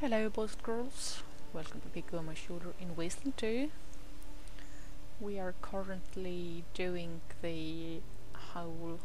Hello boys and girls, welcome to Pick My Shoulder in Wasteland 2. We are currently doing the whole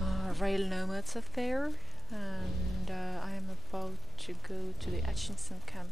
uh, Rail Nomads affair and uh, I am about to go to the Atchison camp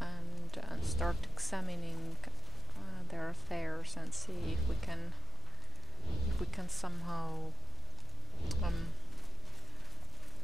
and, and start examining uh, their affairs and see if we can if we can somehow um,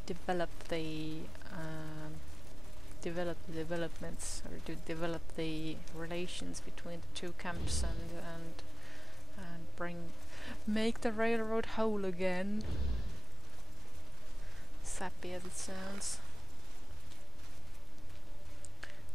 develop the um, develop the developments or to develop the relations between the two camps and and and bring make the railroad whole again. Sappy as it sounds.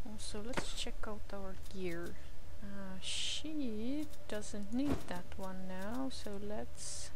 Also let's check out our gear. Uh, she doesn't need that one now so let's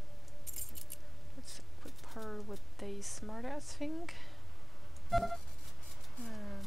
let's equip her with the smartass thing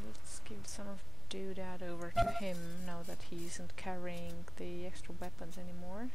let's give some of Doodad over to him now that he isn't carrying the extra weapons anymore.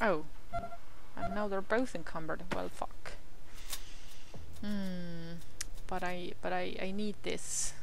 Oh. And now they're both encumbered. Well, fuck. Hmm but I but I, I need this.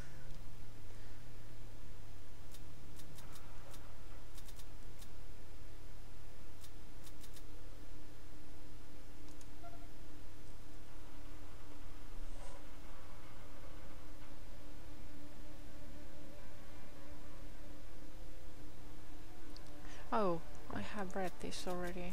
Oh, I have read this already.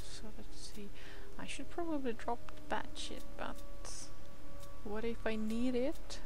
So let's see. I should probably drop the bad shit, but what if I need it?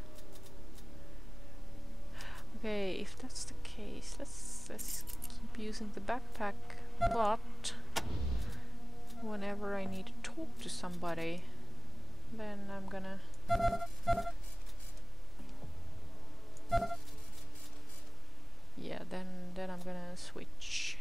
Okay, if that's the case, let's, let's keep using the backpack, but whenever I need to talk to somebody, then I'm gonna... Yeah, then, then I'm gonna switch.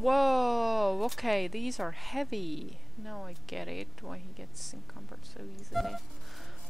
Whoa, okay, these are heavy. Now I get it, why he gets encumbered so easily.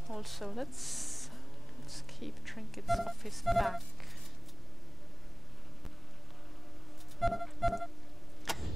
Also, let's let's keep trinkets off his back.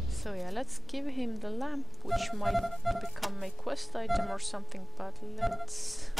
So yeah, let's give him the lamp, which might become a quest item or something, but let's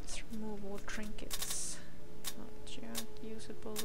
let's remove all trinkets. Not yet usable.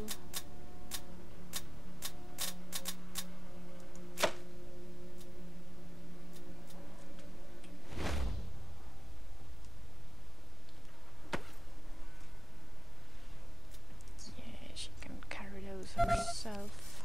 herself.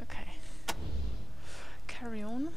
Okay. Carry on.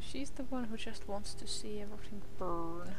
she's the one who just wants to see everything burn.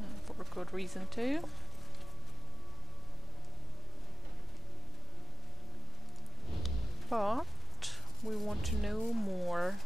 Mm, for a good reason too. But we want to know more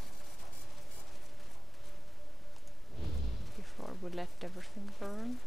before we let everything burn.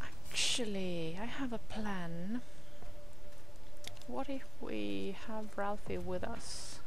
Actually, I have a plan. What if we have Ralphie with us?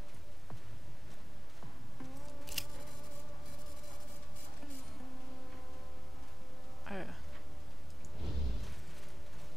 Oh.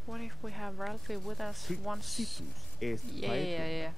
What if we have Ralphie with us once... Yeah, yeah, yeah.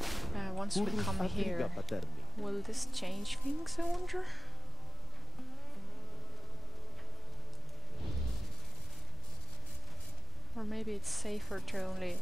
Uh, once we come here, will this change things, I wonder? Or maybe it's safer to only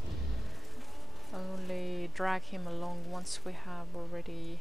only drag him along once we have already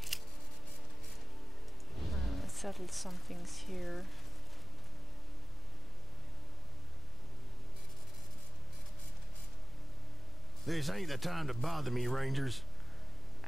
uh, settled some things here. This ain't the time to bother me, Rangers.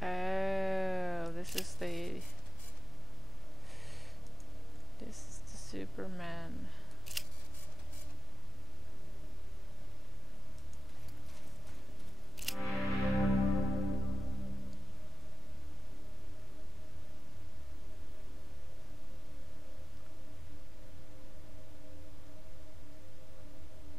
Oh, this is the... This is the Superman.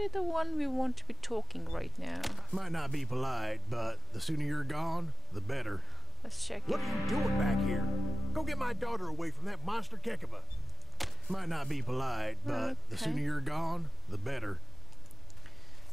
Really the one we want to be talking right now? Might not be polite, but the sooner you're gone, the better. Let's check What it. are you doing back here? Go get my daughter away from that monster Kekaba. Might not be polite, but the sooner you're gone, the better.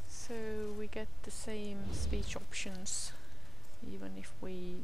So we get the same speech options even if we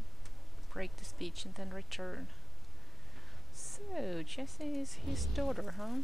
break the speech and then return. So Jessie is his daughter, huh?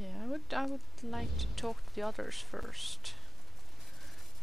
Yeah, I would I would like to talk to the others first.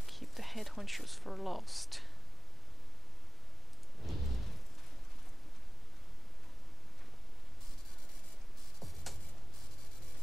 Keep the head honchos for last.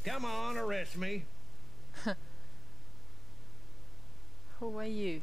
Come on, arrest me. Who are you?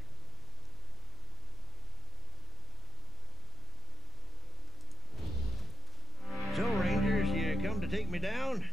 So, Rangers, you come to take me down?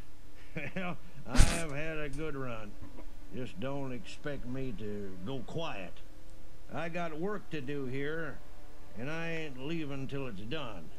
Well, I've had a good run. Just don't expect me to go quiet. I got work to do here, and I ain't leaving till it's done.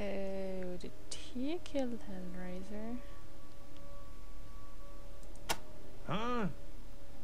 Oh, did he kill Hellraiser? Huh?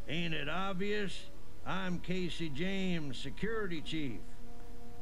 Ain't it obvious? I'm Casey James, security chief.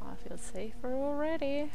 I feel safer already.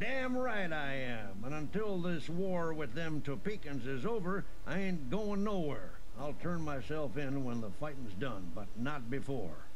Damn right I am. And until this war with them Topekans is over, I ain't going nowhere. I'll turn myself in when the fighting's done, but not before.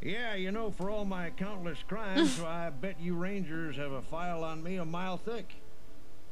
Yeah, you know, for all my countless crimes, I bet you Rangers have a file on me a mile thick.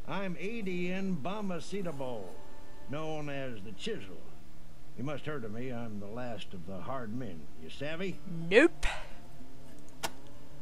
I'm Adian Bomacidabo, known as the Chisel. You must heard of me. I'm the last of the hard men. You savvy? Nope.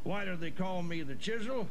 Why do they call me the Chisel?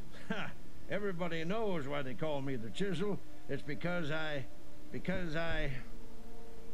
Everybody knows why they call me the Chisel. It's because I. because I.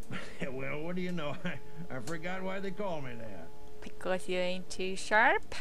well, what do you know? I, I forgot why they call me that. Because you ain't too sharp.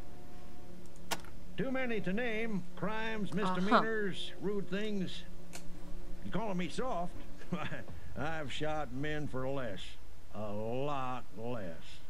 Too many to name. Crimes, Uh-huh. misdemeanors, rude things. You calling me soft? I've shot men for less. A lot less.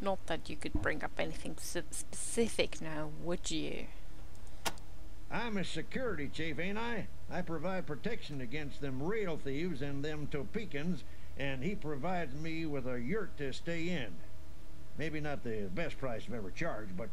Not that you could bring up anything s- specific now, would you? I'm a security chief, ain't I? I provide protection against them rail thieves and them Topekans, and he provides me with a yurt to stay in. Maybe not the best price I've ever charged, but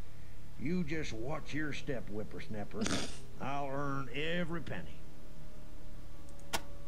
you just watch your step, whippersnapper. I'll earn every penny.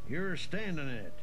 You're standing in it,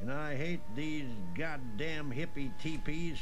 and I hate these goddamn hippie teepees.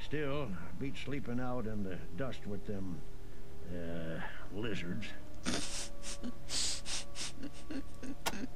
Still, I beat sleeping out in the dust with them, uh, lizards.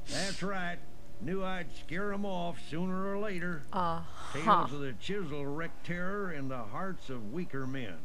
That's right. Knew I'd scare 'em off sooner or later. Uh huh. Tales of the chisel wreak terror in the hearts of weaker men.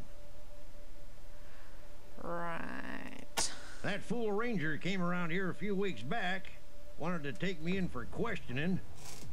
Right. That fool ranger came around here a few weeks back, wanted to take me in for questioning.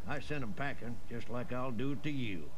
I sent him packing, just like I'll do to you.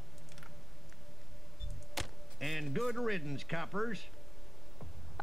And good riddance, coppers.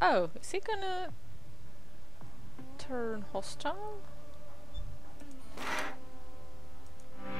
Oh, is he gonna turn hostile?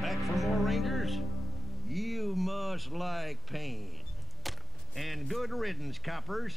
Back for more rangers? You must like pain. And good riddance, coppers.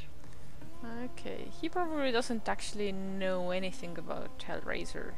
Okay, he probably doesn't actually know anything about Hellraiser.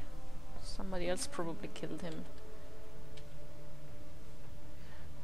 Somebody else probably killed him.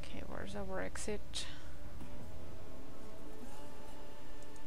Okay, where's our exit?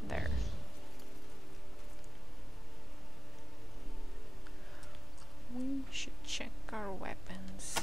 There. We should check our weapons.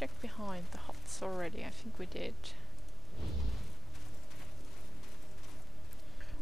check behind the huts already? I think we did.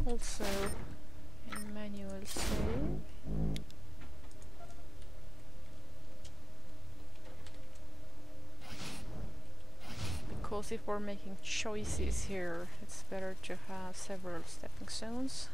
Also, a manual save. Because if we're making choices here, it's better to have several stepping stones.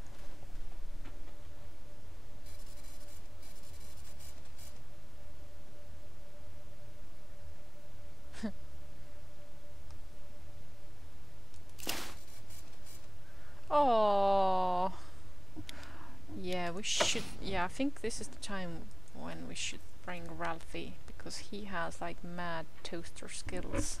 I think this is the time when we should bring Ralphie because he has like mad toaster skills.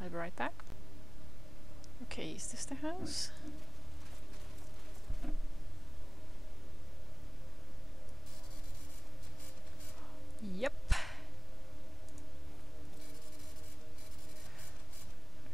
I'll be right back. Okay, is this the house? Yep.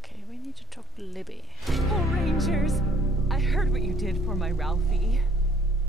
Okay, we need to talk to Libby. Oh, Rangers! I heard what you did for my Ralphie.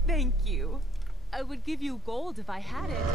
Thank you. I would give you gold if I had it,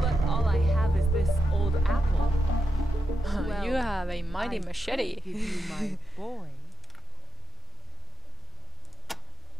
but all I have is this old apple. Well, you have a mighty I machete. give you my boy.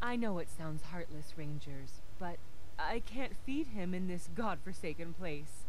I know it sounds heartless, Rangers, but I can't feed him in this godforsaken place.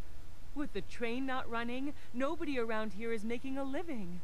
With the train not running, nobody around here is making a living.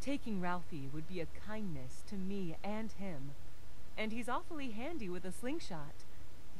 Taking Ralphie would be a kindness to me and him. And he's awfully handy with a slingshot.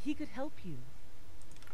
He could help you.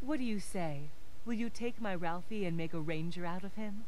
What do you say? Will you take my Ralphie and make a ranger out of him?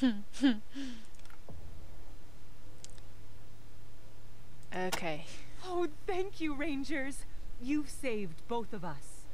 Okay. Oh, thank you, Rangers. You've saved both of us.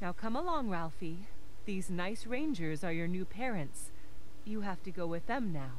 Now come along, Ralphie. These nice Rangers are your new parents. You have to go with them now.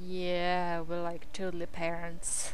Yeah, we're like totally parents.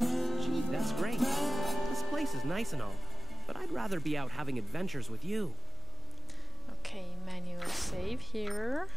Gee, that's great. This place is nice and all, but I'd rather be out having adventures with you. Okay, manual save here.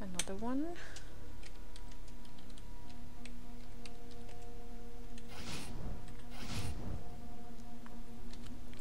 Another one.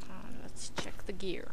Uh, let's check the gear.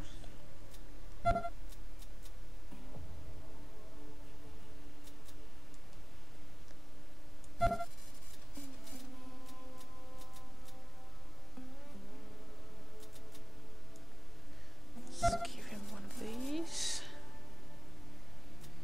Let's give him one of these.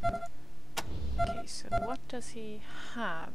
Okay, so what does he have?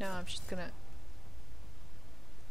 Now I'm just gonna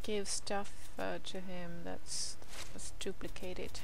give stuff uh, to him that's, that's duplicated.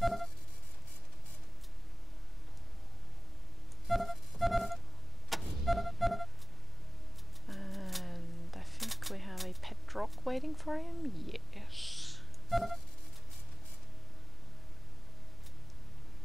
And I think we have a pet rock waiting for him. Yes.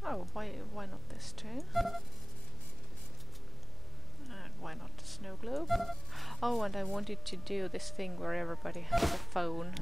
Oh, why why not this too? And why not the snow globe? Oh, and I wanted to do this thing where everybody has a phone.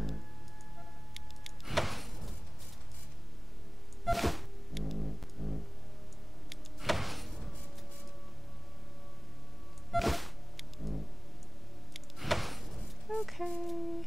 Okay.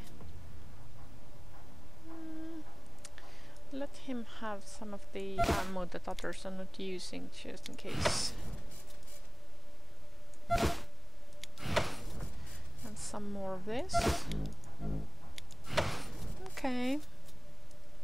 Mm, Let him have some of the ammo that others are not using, just in case. And more of this. Okay.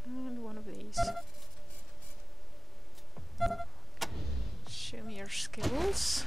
And one of these. Show me your skills.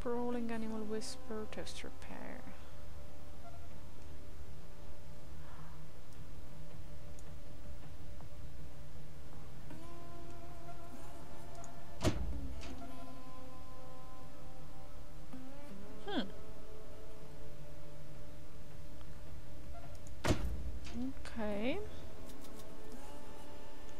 Brawling Animal Whisper, Toast Repair.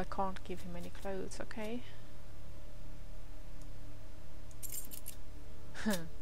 I can't give him any clothes, okay? Hmm.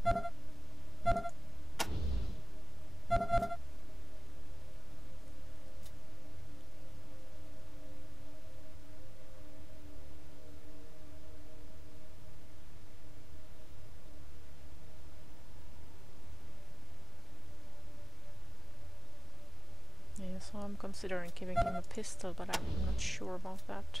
I'm considering giving him a pistol, but I'm not sure about that.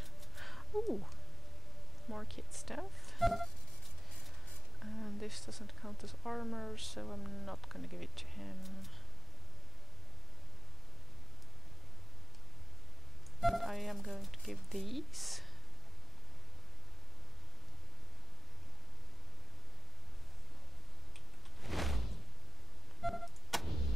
Ooh, more kit stuff. And this doesn't count as armor, so I'm not gonna give it to him. I am going to give these.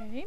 Okay.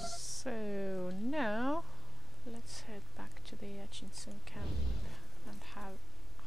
So now let's head back to the Atchison camp and have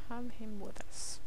have him with us.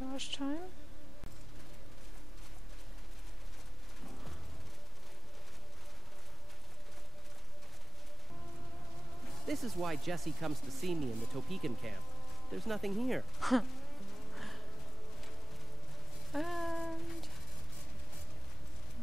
Montage time. This is why Jesse comes to see me in the Topekan camp. There's nothing here. And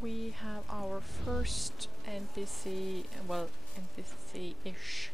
we have our first NPC, well, NPC-ish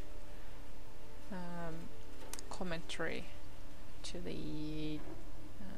um, commentary to the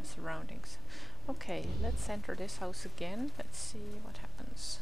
uh, surroundings. Okay, let's enter this house again. Let's see what happens.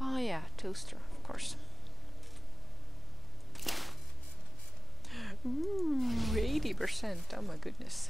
Oh yeah, toaster, of course. Ooh, 80%. Oh my goodness.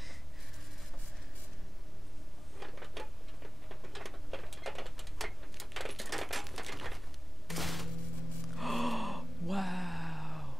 wow.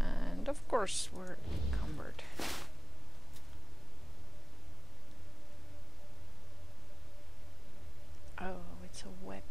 And of course we're encumbered. Oh, it's a weapon.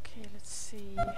Okay, let's see. Ah,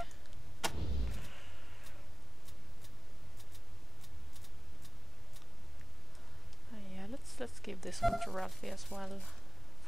yeah, let's let's give this one to Ralphie as well,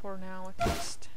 for now at least.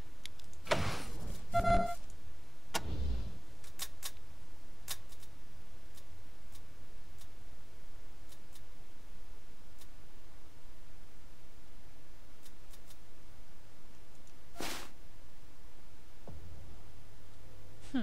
Hmm.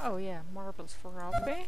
Oh yeah, marbles for Ralphie.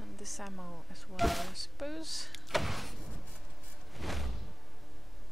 And this ammo as well, I suppose.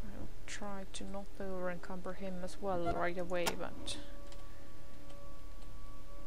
I'll try to not over encumber him as well right away, but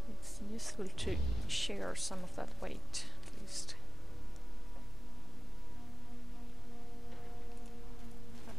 it's useful to share some of that weight, at least.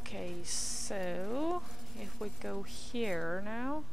Okay, so if we go here now.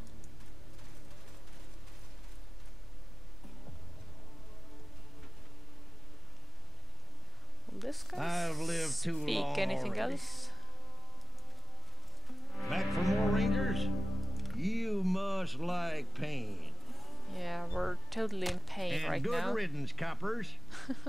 I've lived too speak long anything already. else? Back for more rangers? You must like pain. Yeah, we're totally in pain and right good now. riddance, coppers.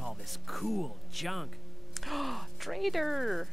at all this cool junk. Trader!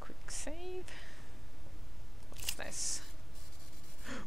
Quick save. What's this?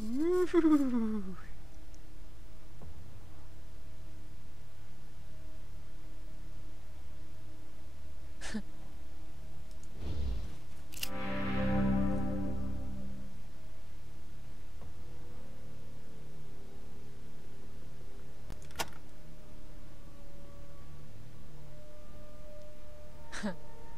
Ooh.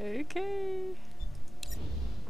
okay.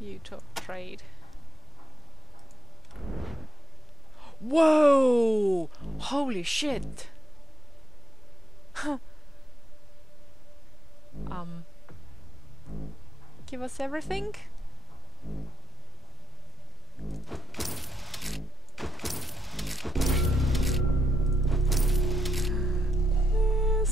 You talk trade. Whoa! Holy shit! um. Give us everything?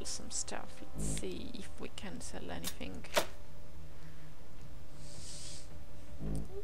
Sell some stuff. Let's see if we can sell anything.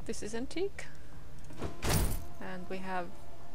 This is antique. And we have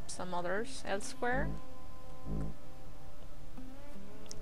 some others elsewhere.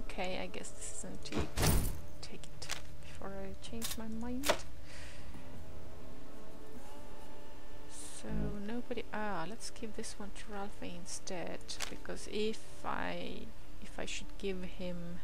Okay, I guess this is antique. Take it before I change my mind. So nobody. Ah, let's give this one to Ralphie instead, because if I if I should give him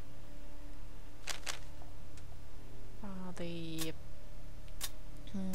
uh, the hmm,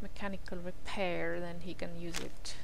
mechanical repair, then he can use it.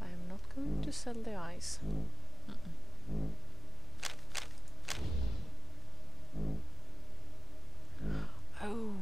I am not going to sell the. Mm-mm. Oh,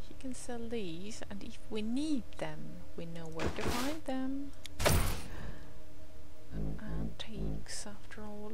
he can sell these, and if we need them, we know where to find them. Antiques, after all.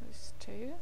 Those two.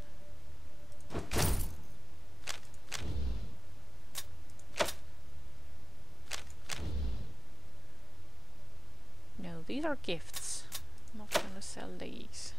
No, these are gifts. I'm Not gonna sell these.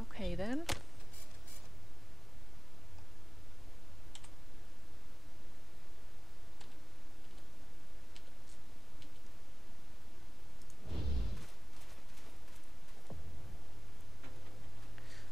Okay then.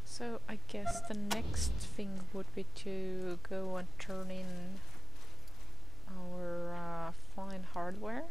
So I guess the next thing would be to go and turn in our uh, fine hardware.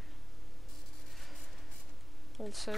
Also,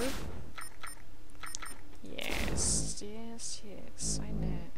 yes, yes, yes, I know.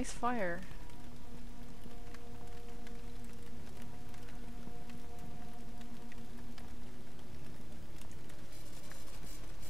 Nice fire.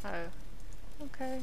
Oh, okay.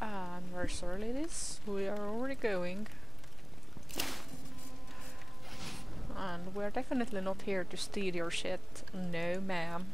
I'm very sorry ladies, we are already going. And we're definitely not here to steal your shit. No ma'am.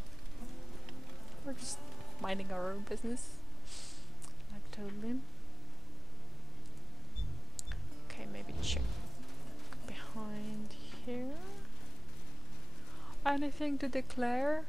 We're just minding our own business. Like totally. Okay, maybe check behind here. Anything to declare?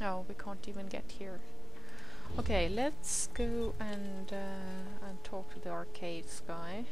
Oh, we can't even get here. Okay, let's go and uh, and talk to the arcades guy.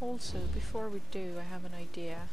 Also, before we do, I have an idea.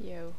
Yo.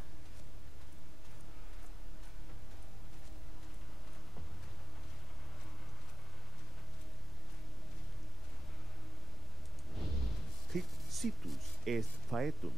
Situs est faetum,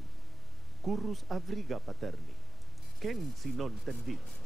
currus avriga paterni, ken sinon tendit,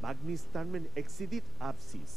magnis tamen exidit absis.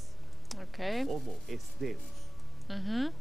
Okay. Homo est Deus. Mm-hmm.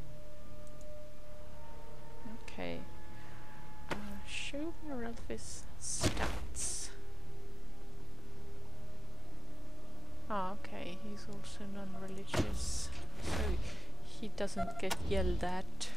Okay. Uh, show me Ralph's stats. Ah, okay. He's also non-religious, so he doesn't get yelled at.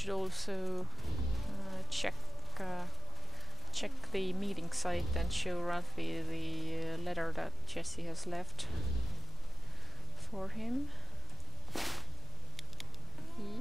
Should also uh, check uh, check the meeting site and show Ralphie the uh, letter that Jesse has left for him.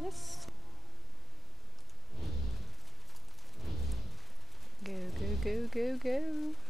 Yes. Go, go, go, go, go.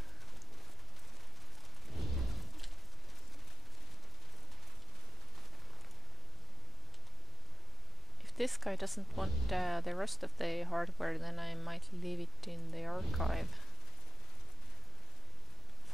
This guy doesn't want uh, the rest of the hardware, then I might leave it in the archive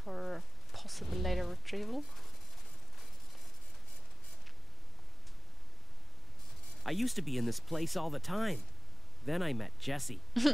for possible later retrieval. I used to be in this place all the time. Then I met Jesse.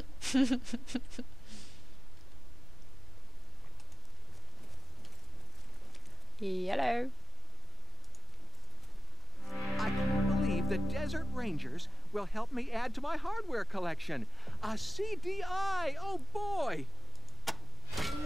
Hello. The Desert Rangers will help me add to my hardware collection. A CDI! Oh boy!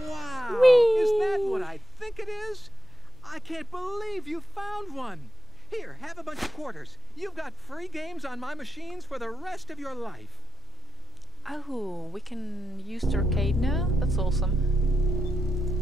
Wow! Is that what I think it is? I can't believe you found one! Here, have a bunch of quarters. You've got free games on my machines for the rest of your life. Oh, we can use the arcade now? That's awesome.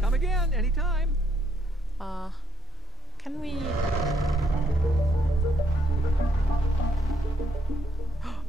Come again, anytime. Uh, can we...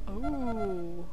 oh!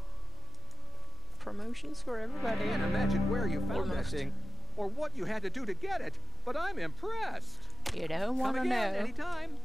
Promotions for I everybody. can't imagine where you found that thing, or what you had to do to get it, but I'm impressed. You don't wanna again, know. anytime.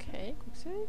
Okay, quick save.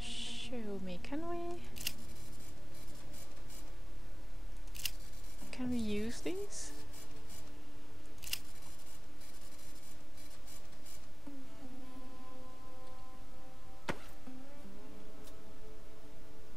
Show me, can we... Can we use these?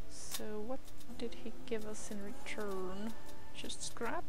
So what did he give us in return? Just scrap?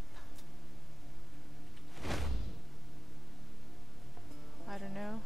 I don't know.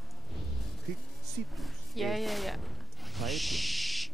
Yeah, yeah, yeah. Shh.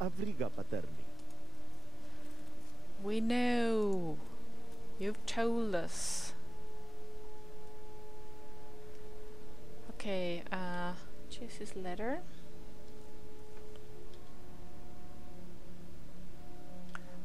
avriga paterni, We know. You've told us. Okay, uh, Jesse's letter.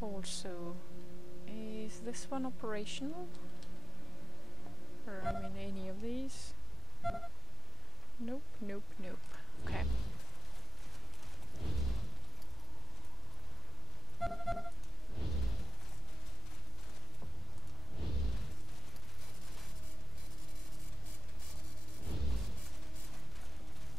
Also, is this one operational? Or, I mean, any of these? Nope, nope, nope. Okay.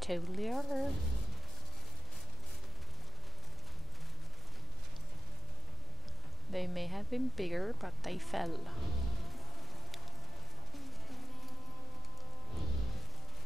totally are. They may have been bigger, but they fell.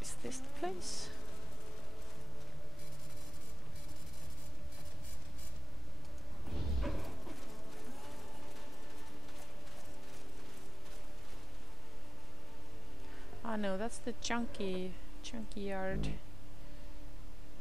Is this the place? Ah oh, no, that's the chunky, chunky yard.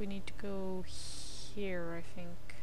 We need to go here, I think.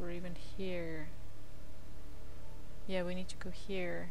Or even here. Yeah, we need to go here.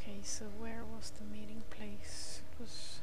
Okay, so where was the meeting place? It was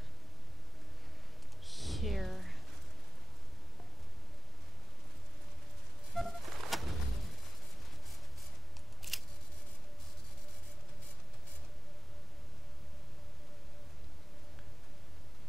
here.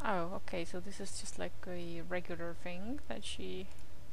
Oh, okay, so this is just like a regular thing that she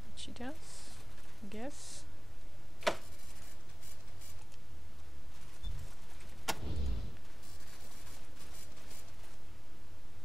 that she does, I guess.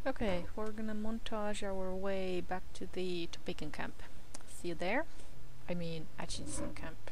Okay, we're gonna montage our way back to the Topeka camp. See you there. I mean, Atchison camp.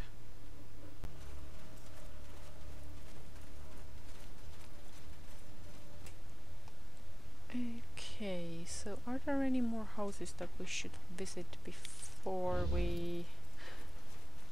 Okay, so are there any more houses that we should visit before we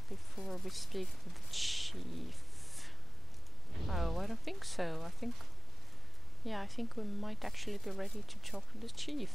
before we speak with the chief? Oh, I don't think so. I think yeah, I think we might actually be ready to talk to the chief.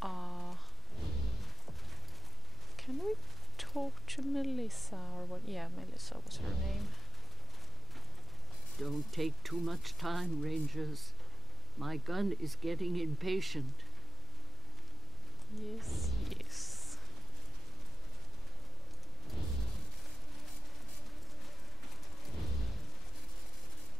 Uh, can we talk to Melissa or what? Yeah, Melissa was her name. Don't take too much time, Rangers. My gun is getting impatient. Yes, yes.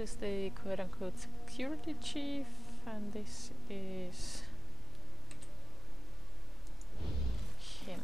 Is the quote-unquote security chief, and this is him.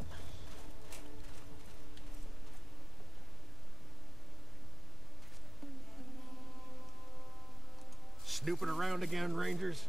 Snooping around again, Rangers?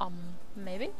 Um, maybe?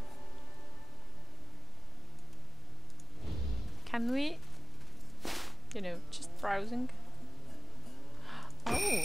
Can we, you know, just browsing? Oh!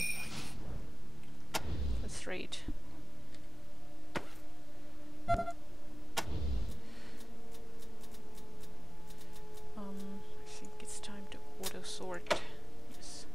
Let's read. Um, I think it's time to auto sort. Yes.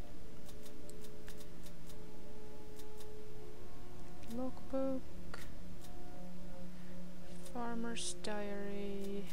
Logbook. Farmer's diary.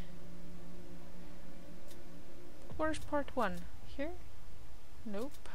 Where's part one? Here? Nope.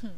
Hmm.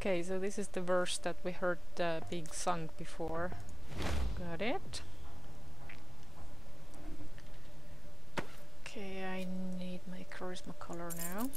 Okay, so this is the verse that we heard uh, being sung before. Got it. Okay, I need my charisma color now.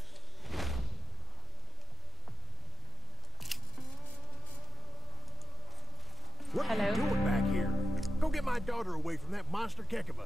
What are Hello? you doing back here? Go get my daughter away from that monster Kekaba.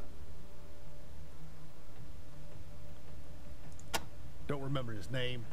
Don't remember his name.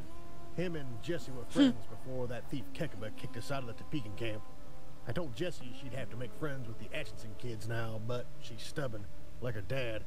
Him and Jesse were friends before that thief Kekaba kicked us out of the Topeka camp. I told Jesse she'd have to make friends with the Atchison kids now, but she's stubborn, like her dad.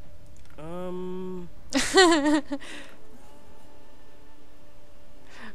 Um,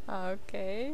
Okay.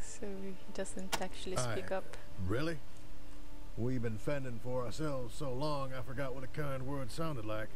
So he doesn't actually speak Aye. up. Really? We've been fending for ourselves so long, I forgot what a kind word sounded like.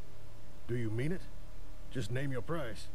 Do you mean it? Just name your price.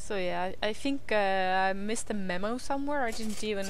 So yeah, I, I think uh, I missed a memo somewhere. I didn't even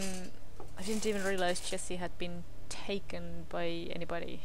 I didn't even realize Jesse had been taken by anybody.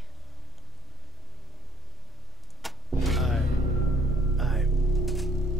I... I...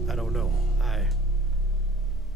I don't know. I...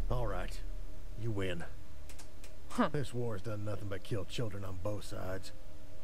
Alright. You win. Huh. This war's done nothing but kill children on both sides.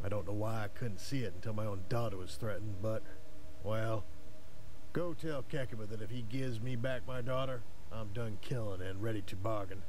I don't know why I couldn't see it until my own daughter was threatened, but... Well... Go tell Kekaba that if he gives me back my daughter, I'm done killing and ready to bargain.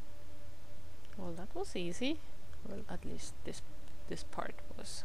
Well, that was easy. Well, at least this this part was.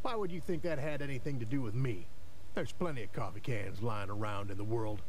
Why would you think that had anything to do with me? There's plenty of coffee cans lying around in the world.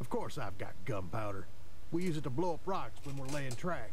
of course I've got gunpowder. We use it to blow up rocks when we're laying track.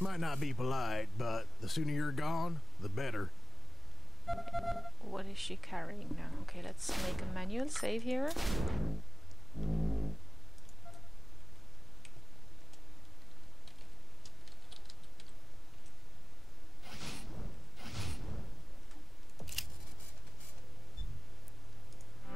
Might not be polite, but the sooner you're gone, the better. What is she carrying now? Okay, let's make a manual save here.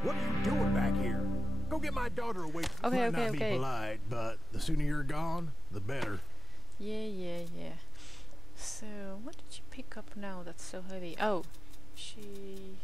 What are you doing back here? Go get my daughter away from Okay, Might okay, not okay. be polite, but the sooner you're gone, the better. Yeah, yeah, yeah. So, what did you pick up now that's so heavy? Oh, she...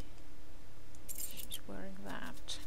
She's wearing that.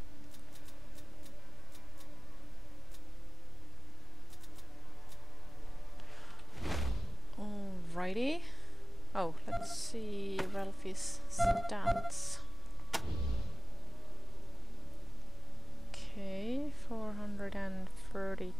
Alrighty. Oh, let's see Ralphie's stats. Okay, 432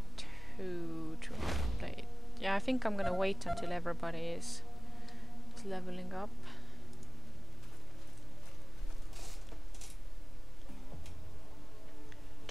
to update. Yeah, I think I'm gonna wait until everybody is leveling up.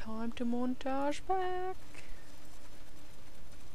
Time to montage back.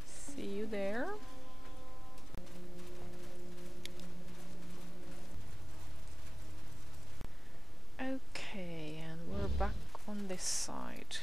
See you there. Okay, and we're back on this side.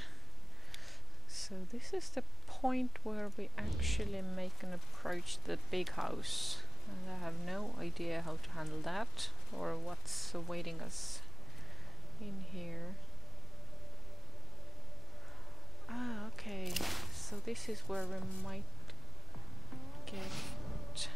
So this is the point where we actually make an approach to the big house. And I have no idea how to handle that or what's awaiting us in here. Ah, okay. So this is where we might get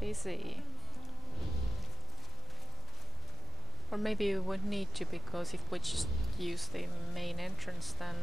busy. Or maybe we would need to because if we just use the main entrance then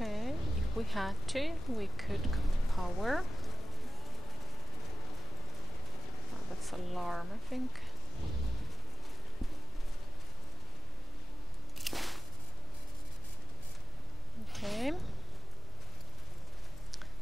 Okay, if we had to, we could cut the power. Oh, that's alarm, I think. Okay.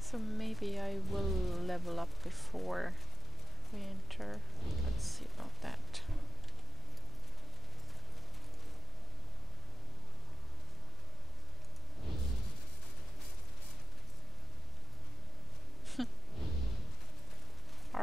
So maybe I will level up before we enter. Let's see about that.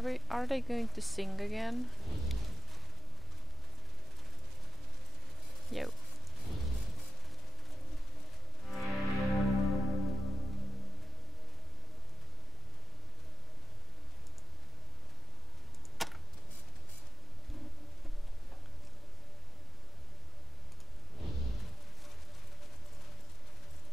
Are we are they going to sing again? Yo.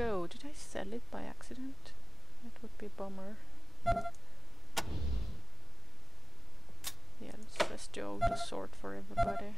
Go? Did I sell it by accident? That would be a bummer. Yeah, let's just do the sort for everybody.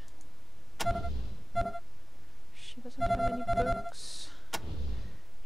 She doesn't have any books.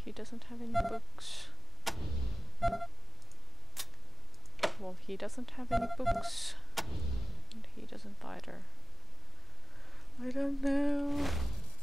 He doesn't have any books. Well, he doesn't have any books. And he doesn't either. I don't know.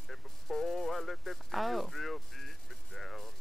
And before I let that steel Oh. drill beat me down,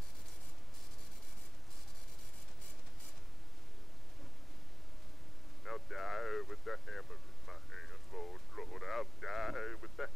I'll die with the hammer in my hand, Lord, Lord, I'll die with the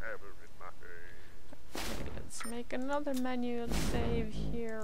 hammer in my hand. Let's make another manual save here.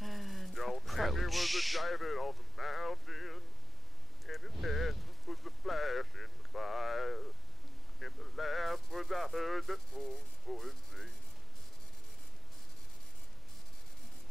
And John Henry was a approach. driving on the mountain, and his head was a flash in the fire. And the laugh was I heard that old voice say,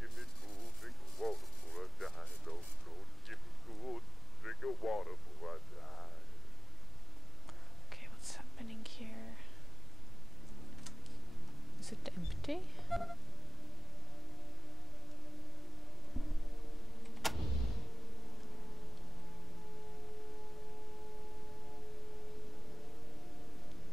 Give me cool drink of water before I die, Lord, Lord, give me cool drink of water before I die. Okay, what's happening here? Is it empty?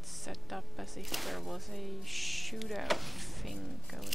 It's set up as if there was a shootout thing going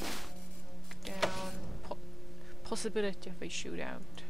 down. Po- possibility of a shootout.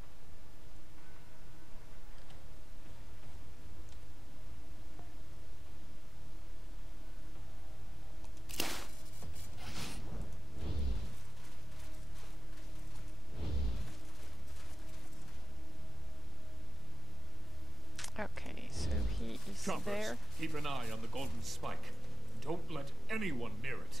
Choppers, there. keep an eye on the golden spike. Don't let anyone near it.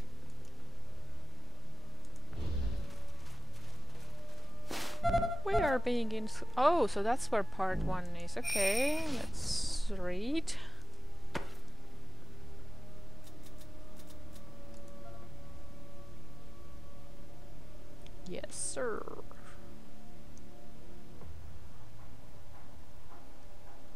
We are being in. Oh, so that's where part one is. Okay, let's read.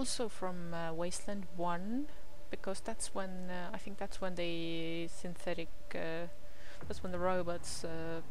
Also from uh, Wasteland 1? Because that's when, uh, I think that's when the synthetic, uh, that's when the robots uh,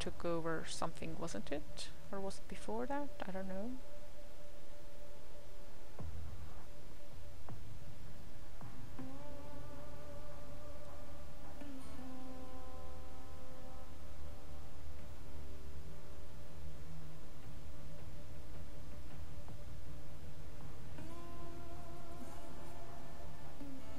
took over something, wasn't it? Or was it before that? I don't know.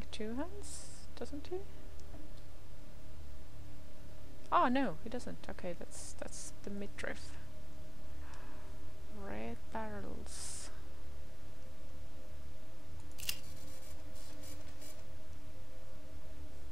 Having two hands, doesn't he? Oh no, he doesn't. Okay, that's that's the midriff. Red barrels.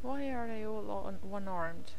Why are they all on one-armed?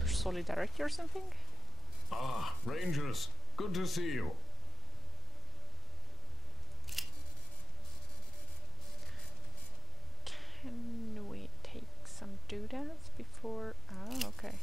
For solidarity or something? Ah, Rangers, good to see you. Can we take some that before? Oh, okay.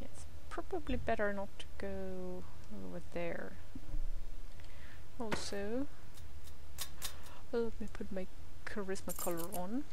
It's probably better not to go over there. Also, let me put my charisma color on.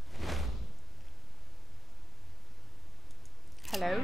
Hello?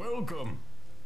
Welcome.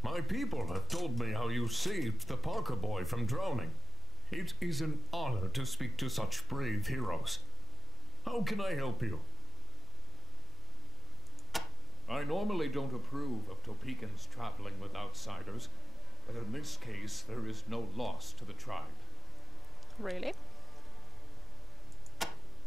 My people have told me how you saved the Parker boy from drowning. It is an honor to speak to such brave heroes. How can I help you? I normally don't approve of Topekans traveling with outsiders, but in this case there is no loss to the tribe. Really?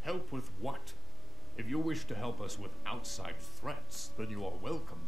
Help Help with what? If you wish to help us with outside threats, then you are welcome.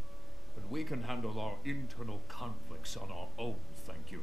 But we can handle our internal conflicts on our own, thank you.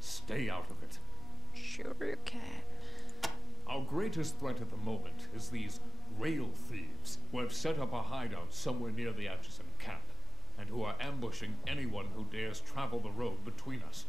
Stay out of it. Sure you can. Our greatest threat at the moment is these rail thieves who have set up a hideout somewhere near the Atchison camp and who are ambushing anyone who dares travel the road between us.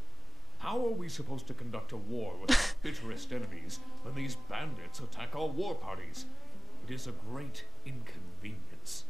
How are we supposed to conduct a war with our bitterest enemies when these bandits attack our war parties? It is a great inconvenience.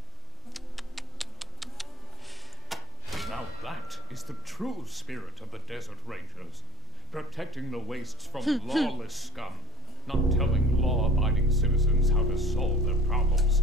Now that is the true spirit of the Desert Rangers. Protecting the wastes from hmm, hmm. lawless scum, not telling law-abiding citizens how to solve their problems.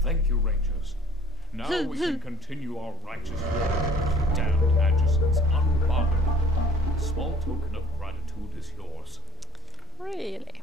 Thank you, Rangers. Now hmm, we can continue our righteous against damned Atchisons unbothered. A small token of gratitude is yours. Really?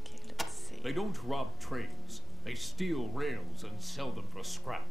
Okay, let's see. They don't rob trains. They steal rails and sell them for scrap.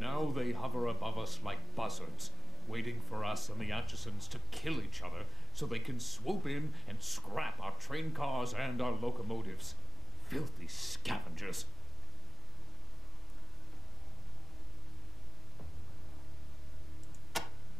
Now they hover above us like buzzards, waiting for us and the Atchisons to kill each other so they can swoop in and scrap our train cars and our locomotives. Filthy scavengers.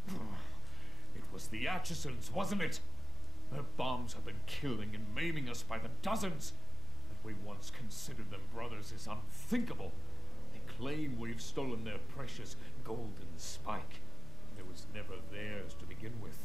It was the Atchisons, wasn't it? Their bombs have been killing and maiming us by the dozens. That we once considered them brothers is unthinkable. Claim we've stolen their precious golden spike. It was never theirs to begin with.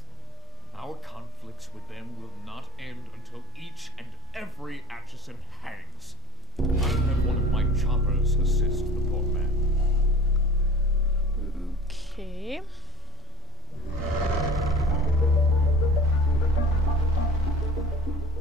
Our conflicts with them will not end until each and every Atchison hangs. I'll have one of my choppers assist the poor man. Okay.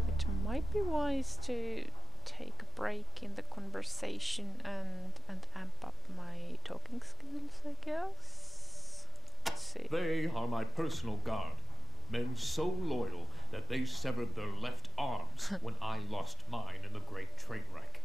It might be wise to take a break in the conversation and and amp up my talking skills, I guess. Let's see. They are my personal guard. Men so loyal that they severed their left arms when I lost mine in the great train wreck.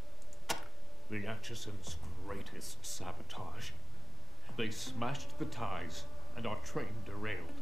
The Atchison's greatest sabotage. They smashed the ties and our train derailed.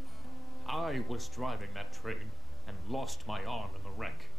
I was driving that train and lost my arm in the wreck.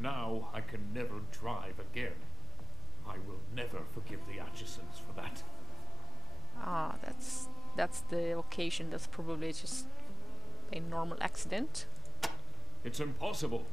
Now I can never drive again. I will never forgive the Atchisons for that. Ah, that's that's the occasion. That's probably just a normal accident. It's impossible.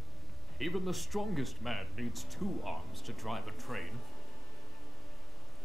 Even the strongest man needs two arms to drive a train.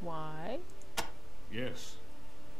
Why? Yes,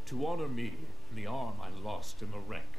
to honor me and the arm I lost in the wreck.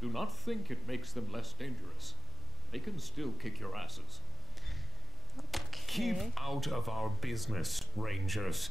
Do not think it makes them less dangerous. They can still kick your asses. Keep out of our business, Rangers.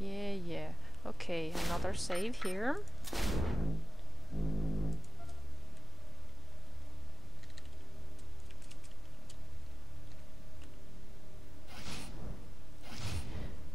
Yeah, yeah. Okay, another save here.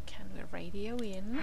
Can we radio in?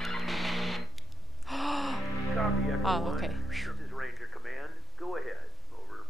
Copy, Echo Oh, 1. okay. This is Ranger Command. Go ahead. Over.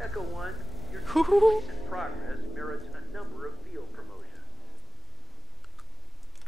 Echo 1, your progress merits a number of field promotions.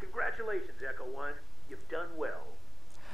Congratulations, Echo 1. You've done well.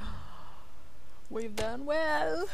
We've done well.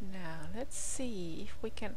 Now let's see if we can.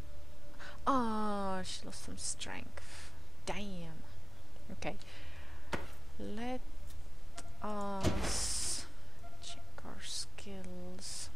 Oh, she lost some strength. Damn. Okay. Let us check our skills.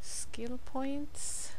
Skill points.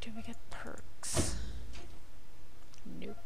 Do we get perks? Nope.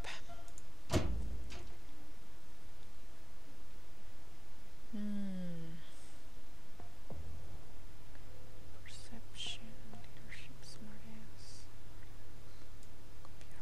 Hmm. Perception, leadership, smartass. Computer.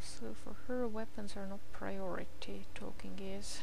So for her, weapons are not priority. Talking is.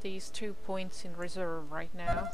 These two points in reserve right now.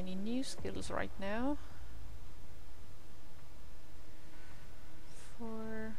Any new skills right now. For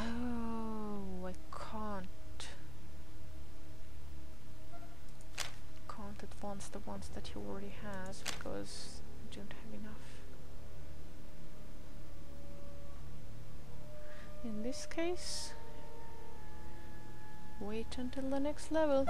Oh, I can't. Can't advance the ones that he already has because I don't have enough. In this case, wait until the next level.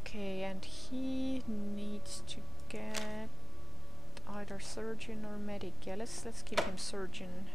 Okay, and he needs to get either surgeon or medic. Yeah, let's let's give him surgeon.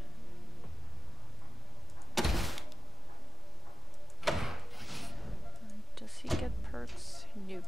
Does he get perks? Nope.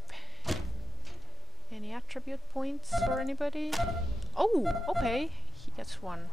Any attribute points for anybody? Oh, okay. He gets one.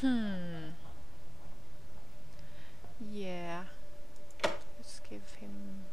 Hmm. Yeah. Let's give him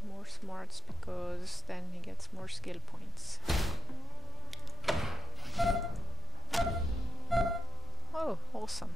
more smarts because then he gets more skill points. Oh, awesome.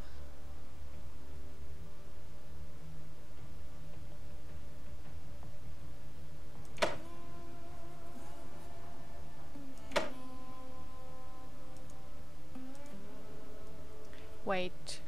Wait.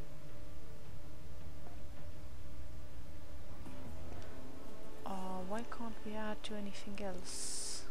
Uh, why can't we add to anything else?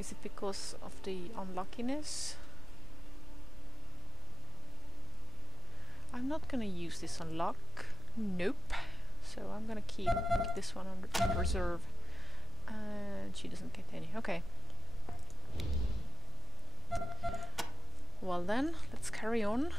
Is it because of the unluckiness? I'm not gonna use this on luck. Nope. So I'm gonna keep this one on reserve. And she doesn't get any. Okay. Well then, let's carry on.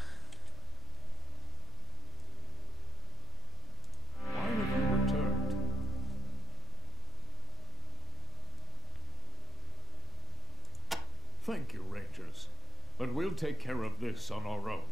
But we'll take care of this on our own.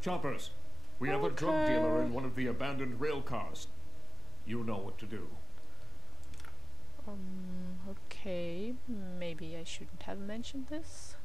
Choppers, we have a drug dealer in one of the abandoned rail cars. You know what to do. Um, okay. Maybe I shouldn't have mentioned this.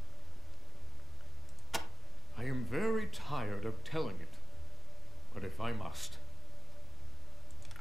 I am very tired of telling it, but if I must.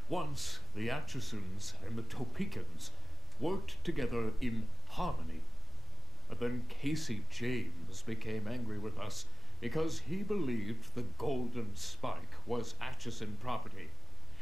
Once the Atchisons and the Topekans worked together in harmony. But then Casey James became angry with us because he believed the Golden Spike was Atchison property,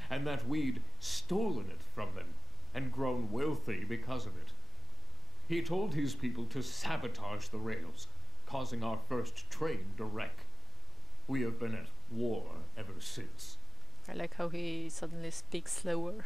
and that we'd stolen it from them and grown wealthy because of it. He told his people to sabotage the rails, causing our first train to wreck. We have been at war ever since. I like how he suddenly speaks slower.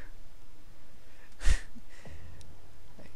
like,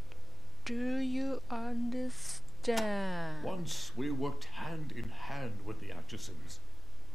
do you understand? Once we worked hand in hand with the Atchisons.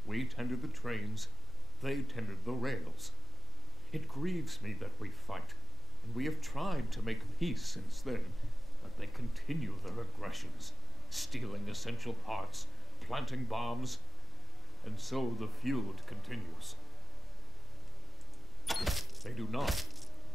We tended the trains, they tended the rails. It grieves me that we fight, and we have tried to make peace since then, but they continue their aggressions, stealing essential parts, planting bombs, and so the feud continues. They do not.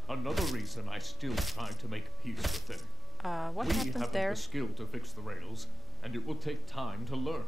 Another reason I still try to make peace with them. Uh, what we happened haven't there? the skill to fix the rails, and it will take time to learn.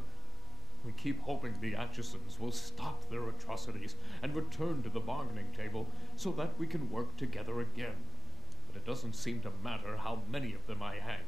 We keep hoping the Atchisons will stop their atrocities and return to the bargaining table so that we can work together again. But it doesn't seem to matter how many of them I hang.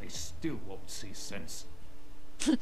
They still won't see sense.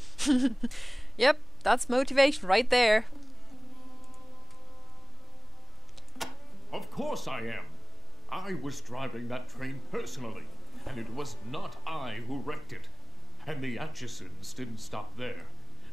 Yep, that's motivation right there. Of course I am. I was driving that train personally, and it was not I who wrecked it. And the Atchisons didn't stop there.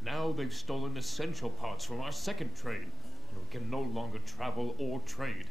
Now they've stolen essential parts from our second train, and we can no longer travel or trade.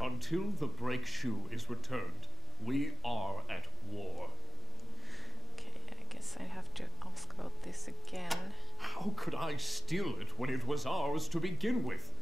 Until the brake shoe is returned, we are at war. Okay, I guess I have to ask about this again. How could I steal it when it was ours to begin with?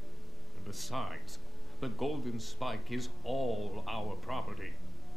And besides, the Golden Spike is all our property,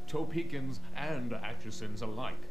Topekans and Atchisons alike.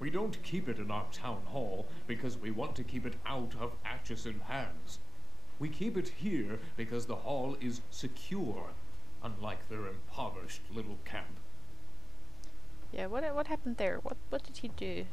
We don't keep it in our town hall because we want to keep it out of Atchison hands. We keep it here because the hall is secure, unlike their impoverished little camp. Yeah, what what happened there? What what did he do?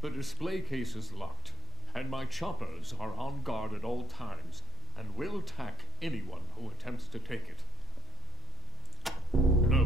The display case is locked, and my choppers are on guard at all times and will attack anyone who attempts to take it. No,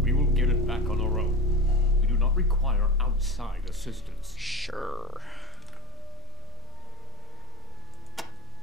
we will get it back on our own. We do not require outside assistance. Sure.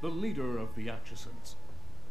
The leader of the Atchisons.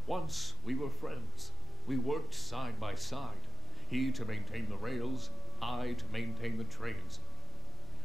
Once we were friends. We worked side by side. He to maintain the rails, I to maintain the trains.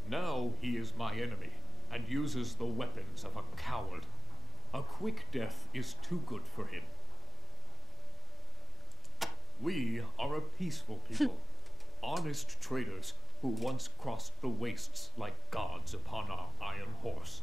Now he is my enemy, and uses the weapons of a coward. A quick death is too good for him. We are a peaceful people, honest traders who once crossed the wastes like gods upon our iron horse.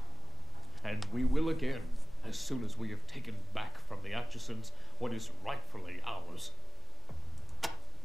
And we will again, as soon as we have taken back from the Atchisons what is rightfully ours.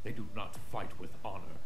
They do not fight with honor.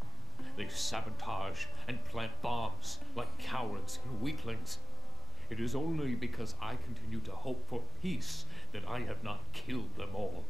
They sabotage and plant bombs like cowards and weaklings. It is only because I continue to hope for peace that I have not killed them all.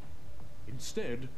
Instead,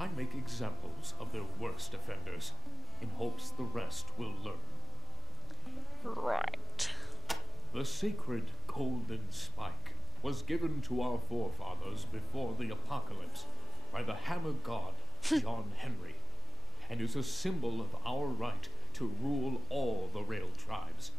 I make examples of their worst offenders, in hopes the rest will learn. Right. The sacred golden spike was given to our forefathers before the apocalypse by the hammer god John Henry, and is a symbol of our right to rule all the rail tribes.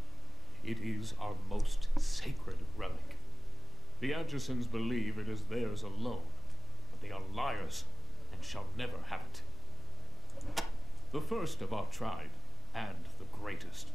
It is our most sacred relic. The Atchisons believe it is theirs alone, but they are liars and shall never have it. The first of our tribe, and the greatest,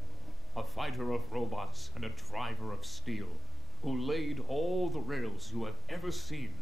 a fighter of robots and a driver of steel, who laid all the rails you have ever seen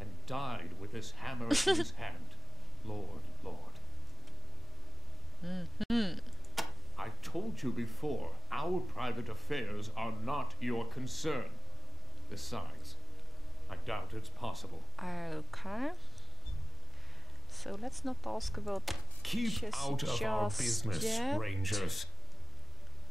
and died with this hammer in his hand. Lord, Lord. Mm-hmm. I told you before, our private affairs are not your concern. Besides, I doubt it's possible. Okay. So let's not ask about Keep just, out of our business, yet. Rangers.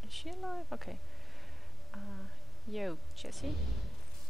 Is she alive? Okay. Uh, yo, Jesse.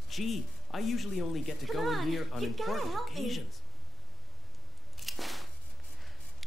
Gee, I usually only get to Come go in here on you important help me. occasions.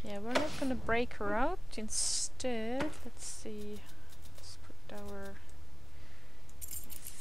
Yeah, we're not gonna break her out. Instead, let's see. Let's put our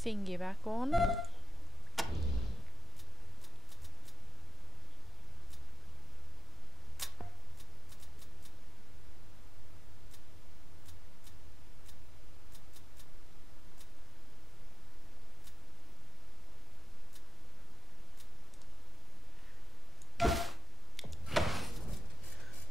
thingy back on.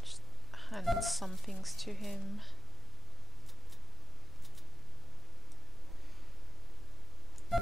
Just hand some things to him.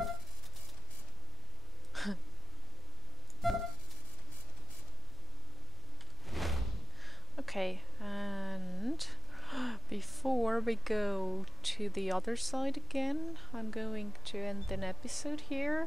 okay, and before we go to the other side again, I'm going to end an episode here.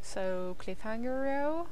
So cliffhanger row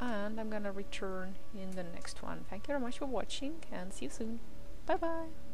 and I'm gonna return in the next one. Thank you very much for watching and see you soon. Bye bye!